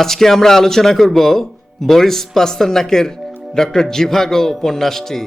আজকে আমরা আলোচনা করব বরিস পাস্তারনাকের ডক্টর জিভাগো উপন্যাসটি।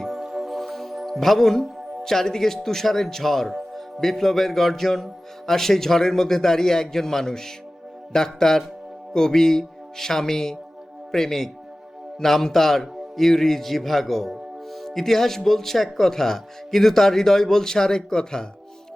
ভাবুন, চারিদিকে তুষারের ঝড়, বিপ্লবের গর্জন, আর সেই ঝড়ের মধ্যে দাঁড়িয়ে একজন মানুষ, ডাক্তার, কবি, স্বামী, প্রেমিক। নাম তার ইউরি জিভাগো। ইতিহাস বলছে এক কথা, কিন্তু তার হৃদয় বলছে আরেক কথা।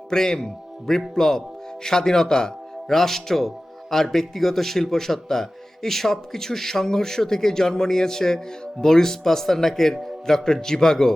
প্রেম, বিপ্লব, স্বাধীনতা, রাষ্ট্র, আর ব্যক্তিগত শিল্পসত্তা এই সব কিছুর সংঘর্ষ থেকে জন্ম নিয়েছে বরিস পাস্তারনাকের ডক্টর জিভাগো।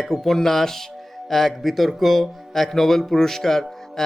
এক উপন্যাস, এক বিতর্ক, এক নোবেল পুরস্কার,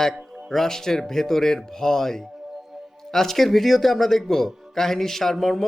এক রাষ্ট্রের ভেতরের ভয়। আজকের ভিডিওতে আমরা দেখব কাহিনীর সারমর্ম,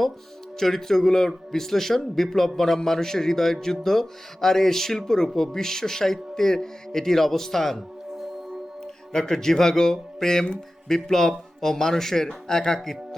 চরিত্রগুলোর বিশ্লেষণ, বিপ্লব বনাম মানুষের হৃদয়ের যুদ্ধ আর এর শিল্পরূপ ও বিশ্ব সাহিত্যের এটির অবস্থান। ডক্টর জিভাগো, প্রেম, বিপ্লব ও মানুষের একাকিত্ব।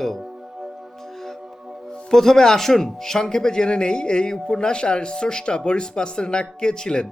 প্রথমে আসুন, সংক্ষেপে জেনে নেই এই উপন্যাস আর স্রষ্টা বরিস পাস্তারনাক কে ছিলেন?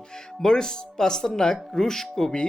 বরিস পাস্তারনাক রুশ কবি,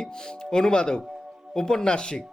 অনুবাদক, উপন্যাসিক।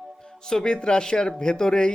সোভিয়েত রাশিয়ার ভেতরেই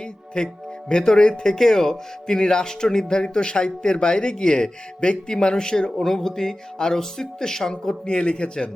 ভেতরে থেকেও তিনি রাষ্ট্র নির্ধারিত সাহিত্যের বাইরে গিয়ে ব্যক্তি মানুষের অনুভূতি আর অস্তিত্বের সংকট নিয়ে লিখেছেন।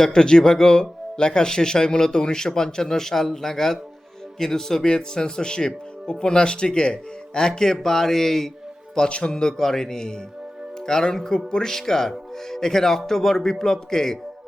ডক্টর জিভাগো, লেখা শেষ হয় মূলত উনিশশো পঞ্চান্ন সাল নাগাদ, কিন্তু সোভিয়েত সেন্সরশিপ উপন্যাসটিকে একেবারেই পছন্দ করেনি। কারণ খুব পরিষ্কার। এখানে অক্টোবর বিপ্লবকে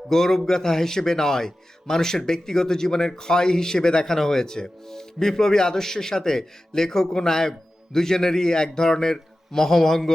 গৌরবগাথা হিসেবে নয়, মানুষের ব্যক্তিগত জীবনের ক্ষয় হিসেবে দেখানো হয়েছে। বিপ্লবী আদর্শের সাথে লেখক ও নায়ক দুজনেরই এক ধরনের মহভঙ্গ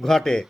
ঘটে।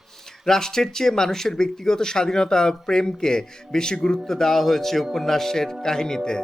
রাষ্ট্রের চেয়ে মানুষের ব্যক্তিগত স্বাধীনতা প্রেমকে বেশি গুরুত্ব দেওয়া হয়েছে উপন্যাসের কাহিনীতে।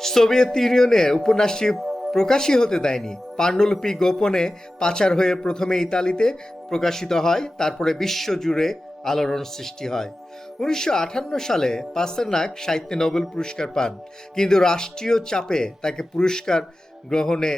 সোভিয়েত ইউনিয়নে উপন্যাসটি প্রকাশই হতে দেয়নি। পাণ্ডুলিপি গোপনে পাচার হয়ে প্রথমে ইতালিতে প্রকাশিত হয়, তারপরে বিশ্বজুড়ে আলোড়ন সৃষ্টি হয়। উনিশশো আটান্ন সালে পাস্তারনাক সাহিত্যে নোবেল পুরস্কার পান, কিন্তু রাষ্ট্রীয় চাপে তাকে পুরস্কার গ্রহণে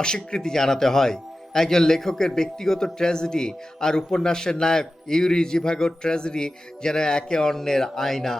অস্বীকৃতি জানাতে হয়। একজন লেখকের ব্যক্তিগত ট্র্যাজেডি আর উপন্যাসের নায়ক ইউরি জিভাগোর ট্র্যাজেডি যেন একে অন্যের আয়না।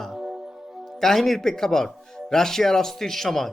কাহিনীর প্রেক্ষাপট, রাশিয়ার অস্থির সময়।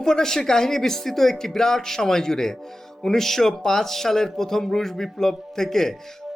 উপন্যাসের কাহিনী বিস্তৃত একটি বিরাট সময় জুড়ে। উনিশশো পাঁচ সালের প্রথম রুশ বিপ্লব থেকে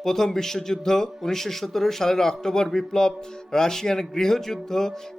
প্রথম বিশ্বযুদ্ধ, উনিশশো সতেরো সালের অক্টোবর বিপ্লব, রাশিয়ান গৃহযুদ্ধ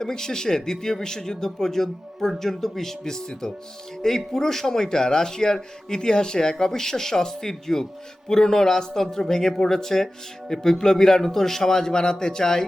এবং শেষে দ্বিতীয় বিশ্বযুদ্ধ পর্যন্ত পর্যন্ত বিস্তৃত। এই পুরো সময়টা রাশিয়ার ইতিহাসে এক অবিশ্বাস্য অস্থির যুগ। পুরনো রাজতন্ত্র ভেঙে পড়েছে বিপ্লবীরা নতুন সমাজ বানাতে চায়,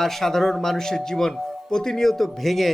আর সাধারণ মানুষের জীবন প্রতিনিয়ত ভেঙে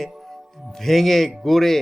ভেঙে গড়ে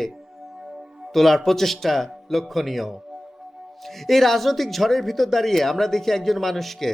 তোলার প্রচেষ্টা লক্ষণীয়। এই রাজনৈতিক ঝড়ের ভিতর দাঁড়িয়ে আমরা দেখি একজন মানুষকে,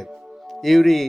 ইউরি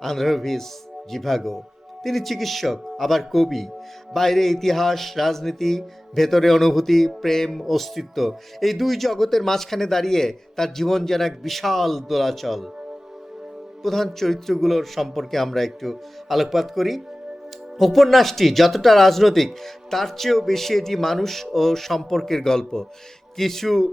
আন্দ্রভিস জিভাগো। তিনি চিকিৎসক, আবার কবি। বাইরে ইতিহাস, রাজনীতি, ভেতরে অনুভূতি, প্রেম, অস্তিত্ব, এই দুই জগতের মাঝখানে দাঁড়িয়ে তার জীবন যেন এক বিশাল দোলাচল। প্রধান চরিত্রগুলোর সম্পর্কে আমরা একটু আলোকপাত করি। উপন্যাসটি যতটা রাজনৈতিক, তার চেয়েও বেশি এটি মানুষ ও সম্পর্কের গল্প। কিছু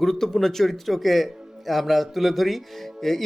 গুরুত্বপূর্ণ চরিত্রকে আমরা তুলে ধরি।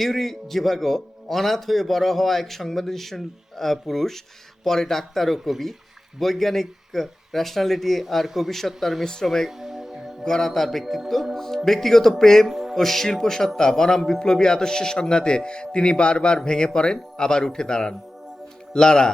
ইউরি জিভাগো অনাথ হয়ে বড় হওয়া এক সংবেদনশীল পুরুষ, পরে ডাক্তার ও কবি। বৈজ্ঞানিক ন্যাশনালিটি আর কবিসত্তার মিশ্রমে গড়া তার ব্যক্তিত্ব। ব্যক্তিগত প্রেম ও শিল্পসত্তা বনাম বিপ্লবী আদর্শের সংঘাতে তিনি বারবার ভেঙে পড়েন, আবার উঠে দাঁড়ান। Lara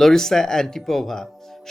Larissa Antipova.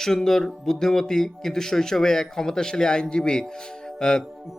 সুন্দর, বুদ্ধিমতী, কিন্তু শৈশবে এক ক্ষমতাশালী আইনজীবী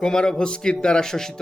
কোমারোভস্কির দ্বারা শোষিত।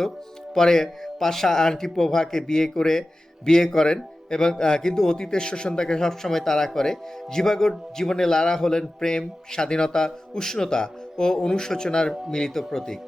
পরে পাশা অ্যান্টিপোভাকে বিয়ে করে, বিয়ে করেন এবং কিন্তু অতীতের শোষণ তাকে সবসময় তাড়া করে। জিভাগোর জীবনে লারা হলেন প্রেম, স্বাধীনতা, উষ্ণতা ও অনুশোচনার মিলিত প্রতীক।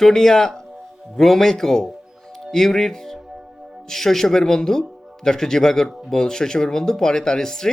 টোনিয়া গ্রোমেকো, ইউরির শৈশবের বন্ধু। ডক্টর জিভাগর শৈশবের বন্ধু, পরে তার স্ত্রী।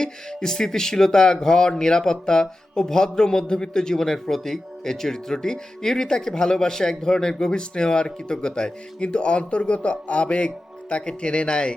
স্থিতিশীলতা, ঘর, নিরাপত্তা ও ভদ্র মধ্যবিত্ত জীবনের প্রতীক এই চরিত্রটি। ইউরি তাকে ভালোবাসে এক ধরনের গভীর স্নেহ আর কৃতজ্ঞতায়, কিন্তু অন্তর্গত আবেগ তাকে টেনে নেয়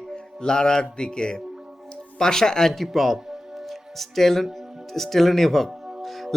লারার দিকে। পাশা অ্যান্টিপ্রপ, স্টেলেন, স্টেলেনিভক।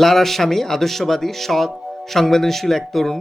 লারার স্বামী আদর্শবাদী, সৎ, সংবেদনশীল এক তরুণ।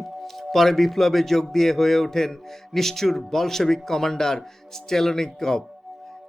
পরে বিপ্লবে যোগ দিয়ে হয়ে ওঠেন নিষ্ঠুর Bolshevik commander Strelnikov.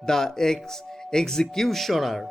The ex executioner,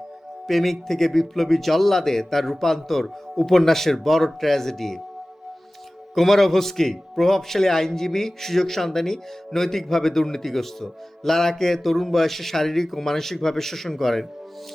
প্রেমিক থেকে বিপ্লবী জল্লাদে তার রূপান্তর উপন্যাসের বড় ট্র্যাজেডি। কোমারভস্কি প্রভাবশালী আইনজীবী সুযোগ সন্ধানী, নৈতিকভাবে দুর্নীতিগ্রস্ত। লারাকে তরুণ বয়সে শারীরিক ও মানসিকভাবে শোষণ করেন।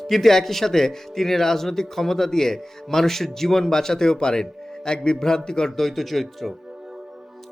কিন্তু একই সাথে তিনি রাজনৈতিক ক্ষমতা দিয়ে মানুষের জীবন বাঁচাতেও পারেন। এক বিভ্রান্তিকর দ্বৈত চরিত্র।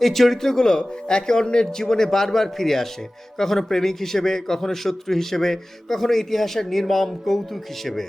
এই চরিত্রগুলো একে অন্যের জীবনে বারবার ফিরে আসে। কখনো প্রেমিক হিসেবে, কখনো শত্রু হিসেবে, কখনো ইতিহাসের নির্মম কৌতুক হিসেবে।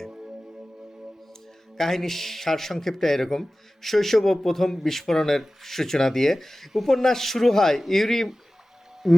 কাহিনীর সারসংক্ষেপটা এরকম। শৈশব ও প্রথম বিস্ফোরণের সূচনা দিয়ে উপন্যাস শুরু হয় ইউরি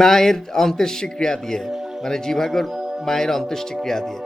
মায়ের অন্ত্যেষ্টিক্রিয়া দিয়ে মানে জিভাগর মায়ের অন্ত্যেষ্টিক্রিয়া দিয়ে।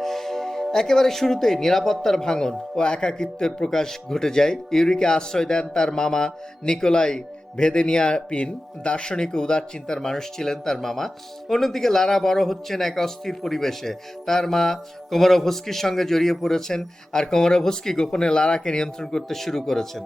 একেবারে শুরুতেই নিরাপত্তার ভাঙন ও একাকিত্বের প্রকাশ ঘটে যায়। ইউরিকে আশ্রয় দেন তার মামা নিকোলাই ভেদেনিয়া পিন। দার্শনিক উদার চিন্তার মানুষ ছিলেন তার মামা। অন্যদিকে লারা বড় হচ্ছেন এক অস্থির পরিবেশে। তার মা কোমরভস্কির সঙ্গে জড়িয়ে পড়েছেন আর কোমরভস্কি গোপনে লারাকে নিয়ন্ত্রণ করতে শুরু করেছেন।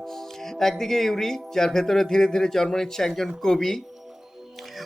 একদিকে ইউরি, যার ভেতরে ধীরে ধীরে জন্ম নিচ্ছে একজন কবি।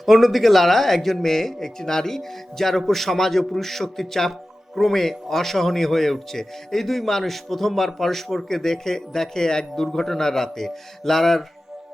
অন্যদিকে লারা একজন মেয়ে, একটি নারী, যার উপর সমাজ ও পুরুষ শক্তির চাপ ক্রমে অসহনীয় হয়ে উঠছে। এই দুই মানুষ প্রথমবার পরস্পরকে দেখে দেখে এক দুর্ঘটনার রাতে। লারার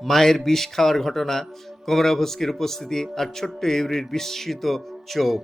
মায়ের বিষ খাওয়ার ঘটনা কোমরাভস্কির উপস্থিতি আর ছোট্ট ইউরির বিস্মিত চোখ।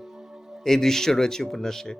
এই দৃশ্য রয়েছে উপন্যাসে।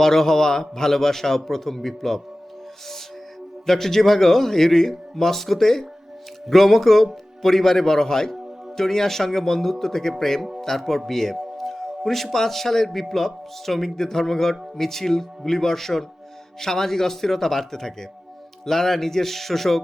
বড় হওয়া, ভালোবাসা প্রথম বিপ্লব। ডক্টর জিভাগো ইউরি মস্কোতে গ্রমক পরিবারে বড় হয়। টনিয়ার সঙ্গে বন্ধুত্ব থেকে প্রেম, তারপর বিয়ে। উনিশশো পাঁচ সালের বিপ্লব, শ্রমিকদের ধর্মঘট, মিছিল, গুলিবর্ষণ, সামাজিক অস্থিরতা বাড়তে থাকে। লারা নিজের শোষক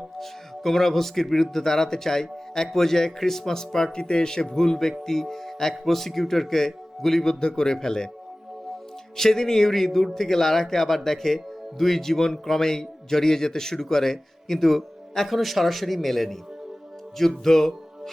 কোমরাভস্কির বিরুদ্ধে দাঁড়াতে চায়। এক পর্যায়ে ক্রিসমাস পার্টিতে এসে ভুল ব্যক্তি এক প্রসিকিউটরকে গুলিবদ্ধ করে ফেলে। সেদিনই ইউরি দূর থেকে লারাকে আবার দেখে দুই জীবন ক্রমেই জড়িয়ে যেতে শুরু করে, কিন্তু এখনও সরাসরি মেলেনি। যুদ্ধ,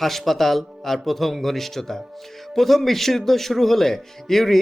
হাসপাতাল আর প্রথম ঘনিষ্ঠতা। প্রথম বিশ্বযুদ্ধ শুরু হলে ইউরি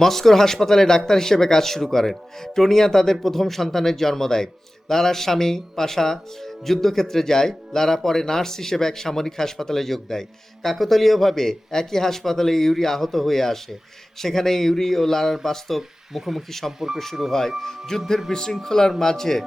মস্কোর হাসপাতালে ডাক্তার হিসেবে কাজ শুরু করেন। টোনিয়া তাদের প্রথম সন্তানের জন্ম দেয়। লারার স্বামী পাশা যুদ্ধক্ষেত্রে যায়। লারা পরে নার্স হিসেবে এক সামরিক হাসপাতালে যোগ দেয়। কাকতালীয়ভাবে একই হাসপাতালে ইউরি আহত হয়ে আসে। সেখানে ইউরি ও লারার বাস্তব মুখোমুখি সম্পর্ক শুরু হয়। যুদ্ধের বিশৃঙ্খলার মাঝে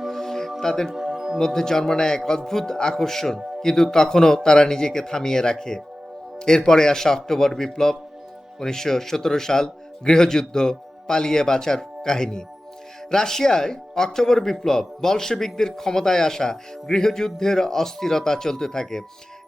তাদের মধ্যে জন্ম নেয় এক অদ্ভুত আকর্ষণ। কিন্তু তখনও তারা নিজেকে থামিয়ে রাখে। এরপরে আসা অক্টোবর বিপ্লব, উনিশশো সতেরো সাল। গৃহযুদ্ধ, পালিয়ে বাঁচার কাহিনী। রাশিয়ায় অক্টোবর বিপ্লব বলশেবিকদের ক্ষমতায় আসা গৃহযুদ্ধের অস্থিরতা চলতে থাকে।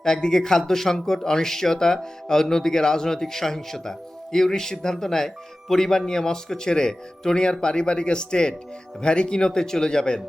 একদিকে খাদ্য সংকট, অনিশ্চয়তা অন্যদিকে রাজনৈতিক সহিংসতা। ইউরির সিদ্ধান্ত নেয়, পরিবার নিয়ে মস্কো ছেড়ে টোনিয়ার পারিবারিক স্টেট ভ্যারিকিনোতে চলে যাবেন।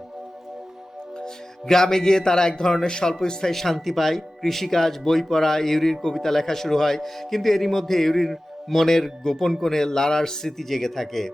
গ্রামে গিয়ে তারা এক ধরনের স্বল্পস্থায়ী শান্তি পায়। কৃষিকাজ, বই পড়া, ইউরির কবিতা লেখা শুরু হয়, কিন্তু এরই মধ্যে ইউরির মনের গোপন কোণে লারার স্মৃতি জেগে থাকে।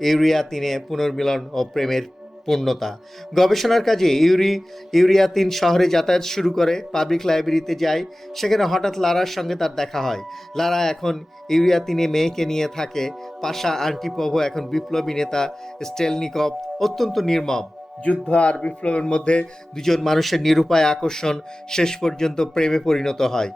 ইউরিয়া তিনে পুনর্মিলন ও প্রেমের পূর্ণতা। গবেষণার কাজে ইউরি ইউরিয়া তিন শহরে যাতায়াত শুরু করে, পাবলিক লাইব্রেরিতে যায়, সেখানে হঠাৎ লারার সঙ্গে তার দেখা হয়। লারা এখন ইউরিয়া তিনে মেয়েকে নিয়ে থাকে, পাশা আন্টিপভ এখন বিপ্লবী নেতা, স্টেলনিকভ অত্যন্ত নির্মম। যুদ্ধ আর বিপ্লবের মধ্যে দুজন মানুষের নিরুপায় আকর্ষণ শেষ পর্যন্ত প্রেমে পরিণত হয়।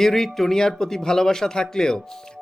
ইউরি টোনিয়ার প্রতি ভালোবাসা থাকলেও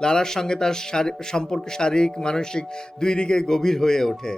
লারার সঙ্গে তার সম্পর্ক শারীরিক, মানসিক দুই দিকে গভীর হয়ে ওঠে।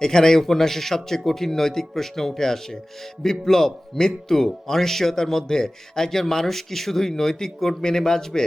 এখানে এই উপন্যাসের সবচেয়ে কঠিন নৈতিক প্রশ্ন উঠে আসে। বিপ্লব, মৃত্যু, অনিশ্চয়তার মধ্যে একজন মানুষ কি শুধুই নৈতিক কোড মেনে বাঁচবে,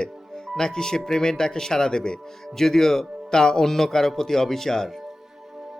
নাকি সে প্রেমের ডাকে সাড়া দেবে, যদিও তা অন্য কারও প্রতি অবিচার?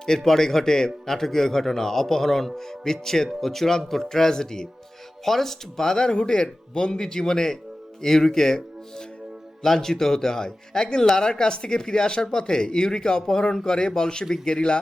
এরপরে ঘটে নাটকীয় ঘটনা, অপহরণ, বিচ্ছেদ ও চূড়ান্ত ট্র্যাজেডি। ফরেস্ট বাদারহুডের বন্দি জীবনে ইউরিকে লাঞ্ছিত হতে হয়। একদিন লারার কাছ থেকে ফিরে আসার পথে ইউরিকে অপহরণ করে বলশেবিক গেরিলা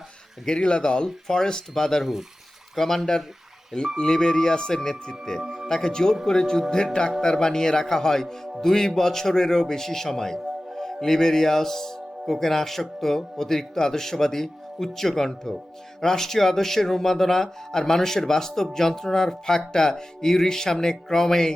গেরিলা দল, ফরেস্ট বাদারহুড কমান্ডার লিবেরিয়াসের নেতৃত্বে। তাকে জোর করে যুদ্ধের ডাক্তার বানিয়ে রাখা হয় দুই বছরেরও বেশি সময়। লিবেরিয়াস কোকেন আসক্ত, অতিরিক্ত আদর্শবাদী উচ্চকণ্ঠ রাষ্ট্রীয় আদর্শের উন্মাদনা আর মানুষের বাস্তব যন্ত্রণার ফাঁকটা ইউরির সামনে ক্রমেই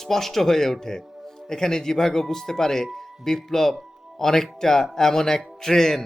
স্পষ্ট হয়ে ওঠে। এখানে জিভাগো বুঝতে পারে, বিপ্লব অনেকটা এমন এক ট্রেন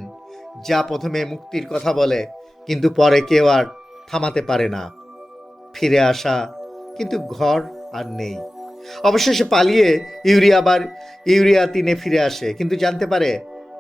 যা প্রথমে মুক্তির কথা বলে, কিন্তু পরে কেউ আর থামাতে পারে না। ফিরে আসা কিন্তু ঘর আর নেই। অবশেষে পালিয়ে ইউরিয়া আবার, ইউরিয়া তিনে ফিরে আসে, কিন্তু জানতে পারে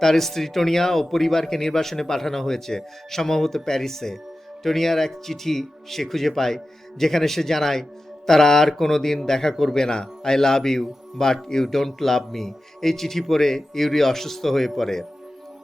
তার স্ত্রী টোনিয়া ও পরিবারকে নির্বাসনে পাঠানো হয়েছে, সম্ভবত প্যারিসে। টোনিয়ার এক চিঠি সে খুঁজে পায়, যেখানে সে জানায়, তারা আর কোনো দিন দেখা করবে না। I love you, but you don't love me. এই চিঠি পড়ে ইউরি অসুস্থ হয়ে পড়ে।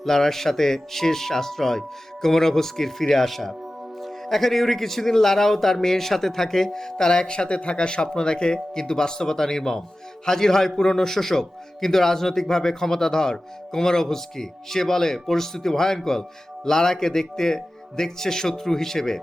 লারার সাথে শেষ আশ্রয় কোমরভস্কির ফিরে আসা। এখন ইউরি কিছুদিন লারাও তার মেয়ের সাথে থাকে, তারা একসাথে থাকার স্বপ্ন দেখে, কিন্তু বাস্তবতা নির্মম। হাজির হয় পুরনো শোষক, কিন্তু রাজনৈতিকভাবে ক্ষমতাধর কোমরভস্কি। সে বলে, পরিস্থিতি ভয়ঙ্কর। লারাকে দেখতে, দেখছে শত্রু হিসেবে।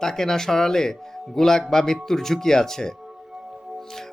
তাকে না সরালে গুলাগ বা মৃত্যুর ঝুঁকি আছে।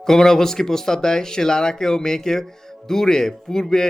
কোমরভস্কি প্রস্তাব দেয়, সে লারাকে ও মেয়েকে দূরে, পূর্বে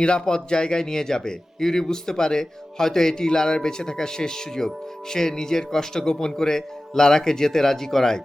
নিরাপদ জায়গায় নিয়ে যাবে। ইউরি বুঝতে পারে হয়তো এটি লারার বেঁচে থাকার শেষ সুযোগ। সে নিজের কষ্ট গোপন করে লারাকে যেতে রাজি করায়।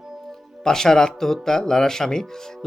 পাশার আত্মহত্যা, লারার স্বামী,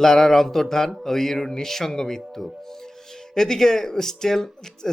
লারার অন্তর্ধান ও ইউরুর নিঃসঙ্গ মৃত্যু। এদিকে স্টেল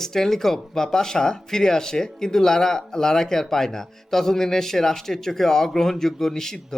স্টেনলিকপ বা পাশা ফিরে আসে, কিন্তু লারা লারাকে আর পায় না। ততদিনে সে রাষ্ট্রের চোখে অগ্রহণযোগ্য নিষিদ্ধ,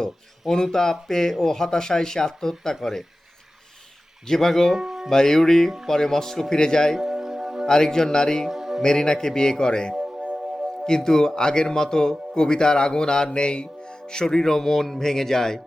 অনুতাপে ও হতাশায় সে আত্মহত্যা করে। জিভাগো বা ইউরি পরে মস্কো ফিরে যায়। আরেকজন নারী মেরিনাকে বিয়ে করে। কিন্তু আগের মতো কবিতার আগুন আর নেই, শরীর ও মন ভেঙে যায়।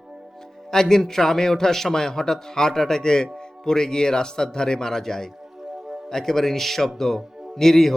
একদিন ট্রামে ওঠার সময় হঠাৎ হার্ট অ্যাটাকে পড়ে গিয়ে রাস্তার ধারে মারা যায়। একেবারে নিঃশব্দ, নিরীহ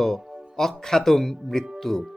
অখ্যাত মৃত্যু।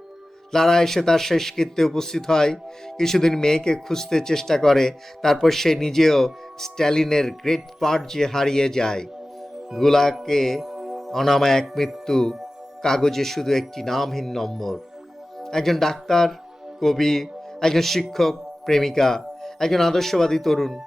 লারা এসে তার শেষকৃত্যে উপস্থিত হয়। কিছুদিন মেয়েকে খুঁজতে চেষ্টা করে, তারপর সে নিজেও স্ট্যালিনের গ্রেট পার্ট যে হারিয়ে যায়। গুলাকে অনামায়ক মৃত্যু, কাগজে শুধু একটি নামহীন নম্বর। একজন ডাক্তার, কবি, একজন শিক্ষক, প্রেমিকা, একজন আদর্শবাদী তরুণ,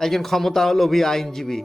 একজন ক্ষমতালোভী আইনজীবী,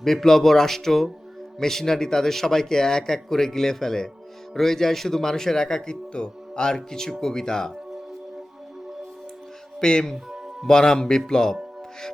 বিপ্লব রাষ্ট্র, মেশিনারি তাদের সবাইকে এক এক করে গিলে ফেলে। রয়ে যায় শুধু মানুষের একাকিত্ব। আর কিছু কবিতা। প্রেম, বনাম, বিপ্লব।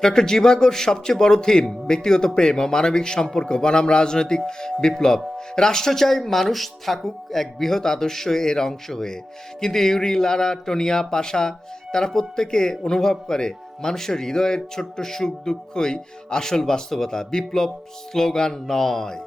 ডক্টর জিভাগোর সবচেয়ে বড় থিম ব্যক্তিগত প্রেম ও মানবিক সম্পর্ক, বনাম রাজনৈতিক বিপ্লব। রাষ্ট্র চাই মানুষ থাকুক এক বৃহৎ আদর্শ এর অংশ হয়ে। কিন্তু ইউরি, লারা, টোনিয়া, পাশা, তারা প্রত্যেকে অনুভব করে মানুষের হৃদয়ের ছোট্ট সুখ দুঃখই আসল বাস্তবতা। বিপ্লব স্লোগান নয়,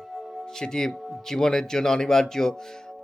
সেটি জীবনের জন্য অনিবার্য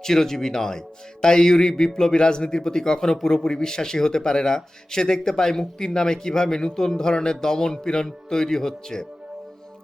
চিরজীবী নয়। তাই ইউরি বিপ্লবী রাজনীতির প্রতি কখনো পুরোপুরি বিশ্বাসী হতে পারে না। সে দেখতে পায় মুক্তির নামে কীভাবে নতুন ধরনের দমন পীড়ন তৈরি হচ্ছে।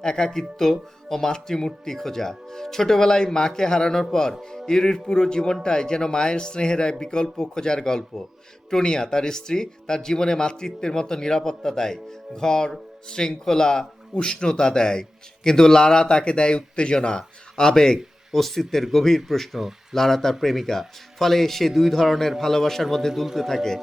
একাকিত্ব ও মাতৃমূর্তি খোঁজা। ছোটবেলায় মাকে হারানোর পর ইউরির পুরো জীবনটাই যেন মায়ের স্নেহের এক বিকল্প খোঁজার গল্প। টোনিয়া, তার স্ত্রী, তার জীবনে মাতৃত্বের মতো নিরাপত্তা দেয়, ঘর, শৃঙ্খলা, উষ্ণতা দেয়। কিন্তু লারা তাকে দেয় উত্তেজনা, আবেগ অস্তিত্বের গভীর প্রশ্ন, লারা তার প্রেমিকা। ফলে সে দুই ধরনের ভালোবাসার মধ্যে দুলতে থাকে,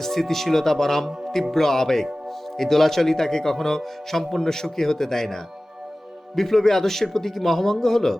স্থিতিশীলতা বনাম, তীব্র আবেগ। এই দোলাচলই তাকে কখনো সম্পূর্ণ সুখী হতে দেয় না। বিপ্লবী আদর্শের প্রতি কি মহামঙ্গ হলো?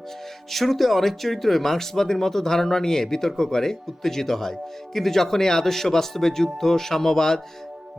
শুরুতে অনেক চরিত্রই মার্ক্সবাদের মতো ধারণা নিয়ে বিতর্ক করে, উত্তেজিত হয়। কিন্তু যখন এই আদর্শ বাস্তবে যুদ্ধ, সাম্যবাদ,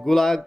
গোলাগ,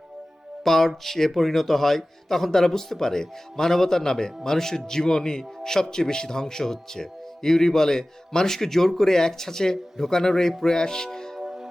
পার্চ এ পরিণত হয়, তখন তারা বুঝতে পারে, মানবতার নামে মানুষের জীবনই সবচেয়ে বেশি ধ্বংস হচ্ছে। ইউরি বলে, মানুষকে জোর করে এক ছাঁচে ঢোকানোর এই প্রয়াস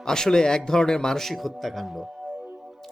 আসলে এক ধরনের মানসিক হত্যাকাণ্ড।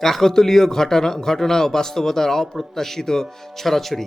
কাকতলীয় ঘটনা ঘটনা ও বাস্তবতার অপ্রত্যাশিত ছড়াছড়ি।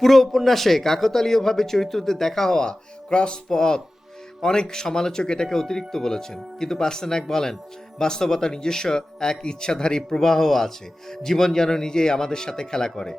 পুরো উপন্যাসে কাকতালীয়ভাবে চরিত্রদের দেখা হওয়া ক্রস পথ অনেক সমালোচক এটাকে অতিরিক্ত বলেছেন। কিন্তু পাস্তেনাক বলেন, বাস্তবতা নিজস্ব এক ইচ্ছাধারী প্রবাহ আছে। জীবন যেন নিজেই আমাদের সাথে খেলা করে।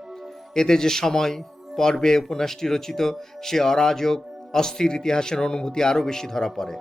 এতে যে সময়, পর্বে উপন্যাসটি রচিত, সে অরাজক অস্থির ইতিহাসের অনুভূতি আরও বেশি ধরা পড়ে।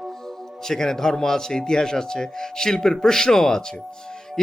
সেখানে ধর্ম আছে, ইতিহাস আছে, শিল্পের প্রশ্নও আছে।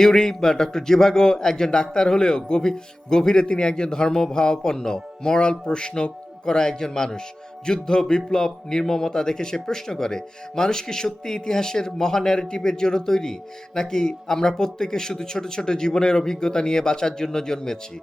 ইউরি বা ডক্টর জিভাগো একজন ডাক্তার হলেও গভীর, গভীরে তিনি একজন ধর্মভাবাপন্ন, মরাল প্রশ্ন করা একজন মানুষ। যুদ্ধ, বিপ্লব, নির্মমতা দেখে সে প্রশ্ন করে, মানুষ কি সত্যি ইতিহাসের মহা ন্যারেটিভের জন্য তৈরি? নাকি আমরা প্রত্যেকে শুধু ছোট ছোট জীবনের অভিজ্ঞতা নিয়ে বাঁচার জন্য জন্মেছি?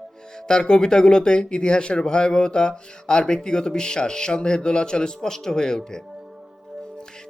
তার কবিতাগুলোতে ইতিহাসের ভয়াবহতা আর ব্যক্তিগত বিশ্বাস, সন্দেহের দোলাচলে স্পষ্ট হয়ে ওঠে।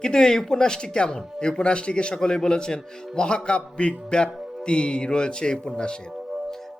কিন্তু এই উপন্যাসটি কেমন? এই উপন্যাসটিকে সকলেই বলেছেন, মহাকাব্যিক ব্যাপ্তি রয়েছে এই উপন্যাসের।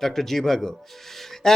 Doctor Zhivago.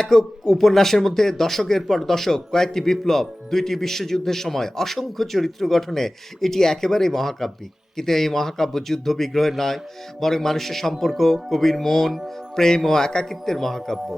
এক উপন্যাসের মধ্যে দশকের পর দশক, কয়েকটি বিপ্লব, দুইটি বিশ্বযুদ্ধের সময় অসংখ্য চরিত্র গঠনে এটি একেবারেই মহাকাব্যিক কিন্তু এই মহাকাব্য যুদ্ধ বিগ্রহের নয়, বরং মানুষের সম্পর্ক, কবির মন, প্রেম ও একাকিত্বের মহাকাব্য।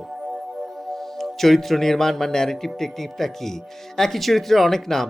চরিত্র নির্মাণ বা ন্যারেটিভ টেকনিকটা কি? একই চরিত্রের অনেক নাম,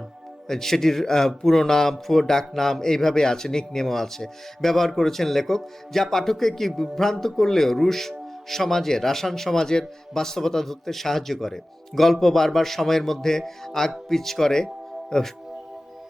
সেটির পুরো নাম ডাক নাম এইভাবে আছে নিক নেমও আছে। ব্যবহার করেছেন লেখক, যা পাঠককে কি বিভ্রান্ত করলেও রুশ সমাজের রাসান সমাজের বাস্তবতা ধরতে সাহায্য করে। গল্প বারবার সময়ের মধ্যে আগ পিচ করে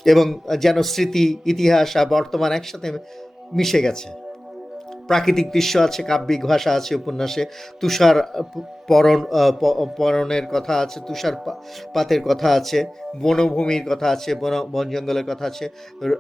এবং যেন স্মৃতি ইতিহাস আর বর্তমান একসাথে মিশে গেছে। প্রাকৃতিক দৃশ্য আছে কাব্যিক ভাষা আছে উপন্যাসে। তুষার পরণ আহ, প- পরনের কথা আছে তুষার পাতের কথা আছে বনভূমির কথা আছে বন বন জঙ্গলের কথা আছে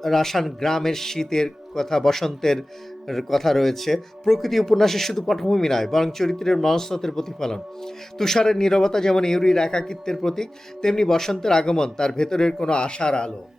রাসান গ্রামের শীতের কথা বসন্তের কথা রয়েছে, প্রকৃতি উপন্যাসের শুধু পটভূমি নয়, বরং চরিত্রের মনস্তত্বের প্রতিফলন। তুষারের নিরবতা যেমন ইউরির একাকিত্বের প্রতীক, তেমনি বসন্তের আগমন তার ভেতরের কোনো আশার আলো।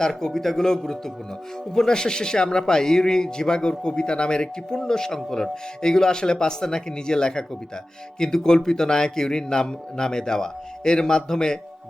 তার কবিতাগুলোও গুরুত্বপূর্ণ। উপন্যাসের শেষে আমরা পাই ইউরি জিভাগোর কবিতা নামের একটি পূর্ণ সংকলন। এগুলো আসলে পাস্তানাকে নিজের লেখা কবিতা, কিন্তু কল্পিত নায়ক ইউরির নাম, নামে দেওয়া। এর মাধ্যমে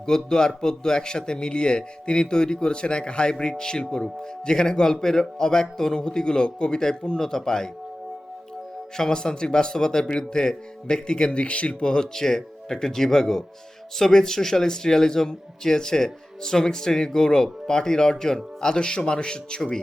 গদ্য আর পদ্য একসাথে মিলিয়ে তিনি তৈরি করেছেন এক হাইব্রিড শিল্পরূপ, যেখানে গল্পের অব্যক্ত অনুভূতিগুলো কবিতায় পূর্ণতা পায়। সমাজতান্ত্রিক বাস্তবতার বিরুদ্ধে ব্যক্তিকেন্দ্রিক শিল্প হচ্ছে Doctor Zhivago Soviet socialist realism চেয়েছে শ্রমিক শ্রেণির গৌরব, পার্টির অর্জন, আদর্শ মানুষের ছবি।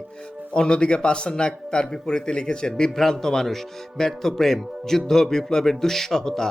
অন্যদিকে পাসান্নাক তার বিপরীতে লিখেছেন, বিভ্রান্ত মানুষ, ব্যর্থ প্রেম, যুদ্ধ বিপ্লবের দুঃসহতা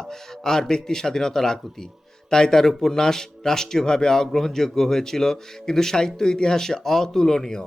আর ব্যক্তি স্বাধীনতার আকুতি। তাই তার উপন্যাস রাষ্ট্রীয়ভাবে অগ্রহণযোগ্য হয়েছিল, কিন্তু সাহিত্য ইতিহাসে অতুলনীয়।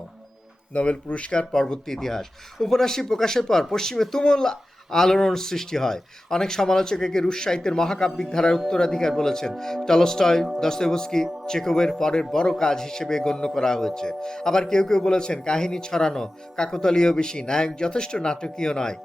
নোবেল পুরস্কার, পরবর্তী ইতিহাস। উপন্যাসটি প্রকাশের পর পশ্চিমে তুমুল আলোড়ন সৃষ্টি হয়। অনেক সমালোচক একে রুশ সাহিত্যের মহাকাব্যিক ধারার উত্তরাধিকার বলেছেন। টলস্টয়, দস্তয়েভস্কি চেকোবের পরের বড় কাজ হিসেবে গণ্য করা হয়েছে। আবার কেউ কেউ বলেছেন, কাহিনী ছড়ানো, কাকতালীয় বেশি, নায়ক যথেষ্ট নাটকীয় নয়।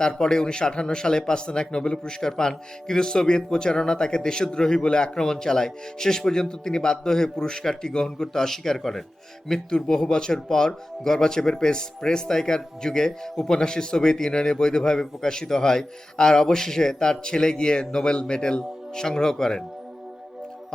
তারপরে উনিশশো আঠান্ন সালে পাস্তানাক নোবেল পুরস্কার পান, কিন্তু সোভিয়েত প্রচারণা তাকে দেশদ্রোহী বলে আক্রমণ চালায়। শেষ পর্যন্ত তিনি বাধ্য হয়ে পুরস্কারটি গ্রহণ করতে অস্বীকার করেন। মৃত্যুর বহু বছর পর গর্বাচেপের প্রেস প্রেস তাইকার যুগে উপন্যাসটি সোভিয়েত ইউনিয়নে বৈধভাবে প্রকাশিত হয় আর অবশেষে তার ছেলে গিয়ে নোবেল মেডেল সংগ্রহ করেন।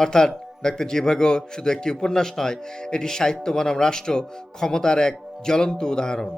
অর্থাৎ ডক্টর জিভাগো শুধু একটি উপন্যাস নয়, এটি সাহিত্য বনাম রাষ্ট্র, ক্ষমতার এক জ্বলন্ত উদাহরণ।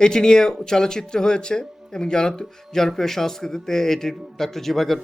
এটি নিয়ে চলচ্চিত্র হয়েছে এবং জন- জনপ্রিয় সংস্কৃতিতে এটির ডক্টর জিভাগর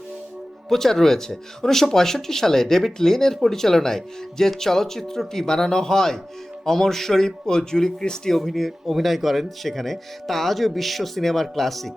প্রচার রয়েছে। উনিশশো পঁয়ষট্টি সালে ডেভিড লিনের পরিচালনায় যে চলচ্চিত্রটি বানানো হয়, অমর শরীফ ও জুলি ক্রিস্টি অভিনয় অভিনয় করেন সেখানে, তা আজও বিশ্ব সিনেমার ক্লাসিক।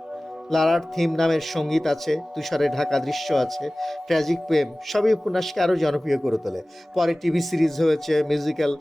লারার থিম নামের সংগীত আছে তুষারে ঢাকা দৃশ্য আছে ট্র্যাজিক প্রেম, সবই উপন্যাসকে আরও জনপ্রিয় করে তোলে। পরে টিভি সিরিজ হয়েছে মিউজিক্যাল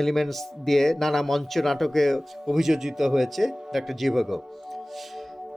এলিমেন্টস দিয়ে নানা মঞ্চ নাটকে অভিযোজিত হয়েছে ডক্টর জিভাগো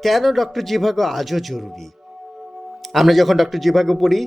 কেন ডক্টর জিভাগো আজও জরুরি? আমরা যখন ডক্টর জিভাগো পড়ি,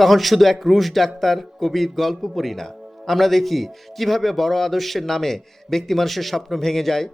তখন শুধু এক রুশ ডাক্তার কবির গল্প পড়ি না। আমরা দেখি কীভাবে বড় আদর্শের নামে ব্যক্তি মানুষের স্বপ্ন ভেঙে যায়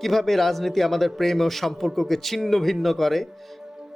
কীভাবে রাজনীতি আমাদের প্রেম ও সম্পর্ককে ছিন্ন ভিন্ন করে?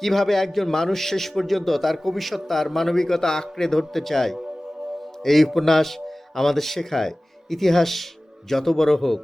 কীভাবে একজন মানুষ শেষ পর্যন্ত তার কবিসত্তা আর মানবিকতা আঁকড়ে ধরতে চায়? এই উপন্যাস আমাদের শেখায়, ইতিহাস যত বড় হোক,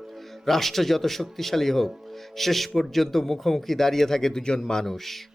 রাষ্ট্র যত শক্তিশালী হোক, শেষ পর্যন্ত মুখোমুখি দাঁড়িয়ে থাকে দুজন মানুষ।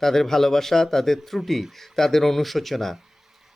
তাদের ভালোবাসা, তাদের ত্রুটি, তাদের অনুশোচনা,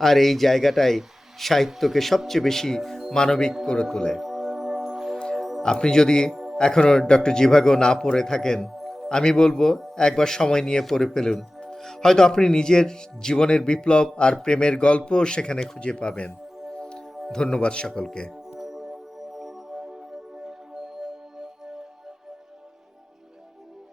আর এই জায়গাটাই সাহিত্যকে সবচেয়ে বেশি মানবিক করে তোলে। আপনি যদি এখনও ডক্টর জিভাগো না পড়ে থাকেন, আমি বলব একবার সময় নিয়ে পড়ে ফেলুন। হয়তো আপনি নিজের জীবনের বিপ্লব আর প্রেমের গল্প সেখানে খুঁজে পাবেন। ধন্যবাদ সকলকে।